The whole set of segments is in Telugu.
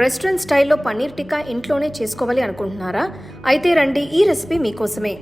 రెస్టారెంట్ స్టైల్లో పన్నీర్ టిక్కా ఇంట్లోనే చేసుకోవాలి అనుకుంటున్నారా? అయితే రండి ఈ రెసిపీ మీకోసమే.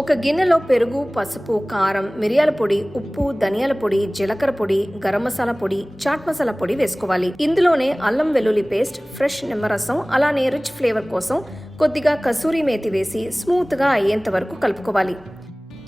ఒక గిన్నెలో పెరుగు పసుపు కారం మిరియాల పొడి ఉప్పు ధనియాల పొడి జీలకర్ర పొడి గరం మసాలా పొడి చాట్ మసాలా పొడి వేసుకోవాలి. ఇందులోనే అల్లం వెల్లుల్లి పేస్ట్ ఫ్రెష్ నిమ్మరసం అలానే రిచ్ ఫ్లేవర్ కోసం కొద్దిగా కసూరి మేతి వేసి స్మూత్గా అయ్యేంత వరకు కలుపుకోవాలి.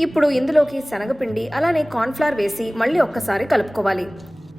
ఇప్పుడు ఇందులోకి శనగపిండి అలానే కార్న్ఫ్లవర్ వేసి మళ్ళీ ఒక్కసారి కలుపుకోవాలి.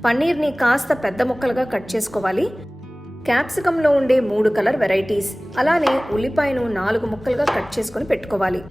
పన్నీర్ని కాస్త పెద్ద ముక్కలుగా కట్ చేసుకోవాలి. క్యాప్సికంలో ఉండే మూడు కలర్ వెరైటీస్ అలానే ఉల్లిపాయను నాలుగు ముక్కలుగా కట్ చేసుకొని పెట్టుకోవాలి.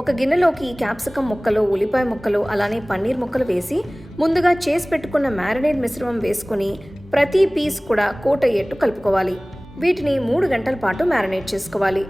ఒక గిన్నెలోకి క్యాప్సికం ముక్కలు ఉల్లిపాయ ముక్కలు అలానే పన్నీర్ ముక్కలు వేసి ముందుగా చేసి పెట్టుకున్న మ్యారినేట్ మిశ్రమం వేసుకుని ప్రతి పీస్ కూడా కోట్ అయ్యేట్టు కలుపుకోవాలి. వీటిని మూడు గంటల పాటు మ్యారినేట్ చేసుకోవాలి.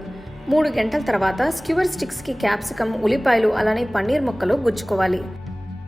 మూడు గంటల తర్వాత స్క్యూవర్ స్టిక్స్కి క్యాప్సికం ఉల్లిపాయలు అలానే పన్నీర్ ముక్కలు గుచ్చుకోవాలి.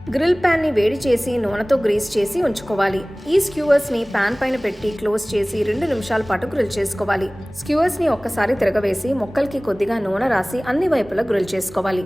గ్రిల్ ప్యాన్ని వేడి చేసి నూనెతో గ్రీస్ చేసి ఉంచుకోవాలి. ఈ స్క్యూవర్స్ని ప్యాన్ పైన పెట్టి క్లోజ్ చేసి రెండు నిమిషాల పాటు గ్రిల్ చేసుకోవాలి. స్క్యూవర్స్ని ఒక్కసారి తిరగవేసి మొక్కలకి కొద్దిగా నూనె రాసి అన్ని వైపులా గ్రిల్ చేసుకోవాలి.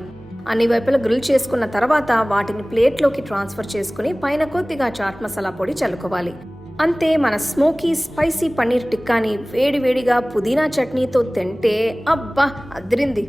అన్ని వైపులా గ్రిల్ చేసుకున్న తర్వాత వాటిని ప్లేట్లోకి ట్రాన్స్ఫర్ చేసుకుని పైన కొద్దిగా చాట్ మసాలా పొడి చల్లుకోవాలి. అంతే మన స్మోకీ స్పైసీ పన్నీర్ టిక్కాని వేడివేడిగా పుదీనా చట్నీతో తింటే అబ్బా అదిరింది.